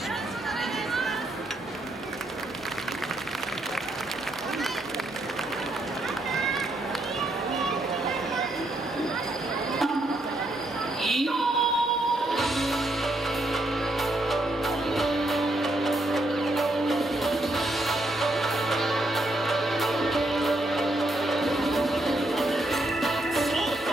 Yeah.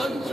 繁盛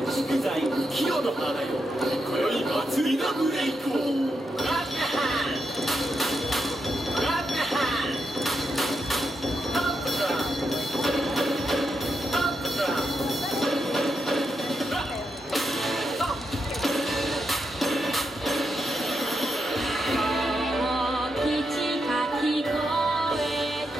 不蓄財清の花よ今宵祭りがブレイク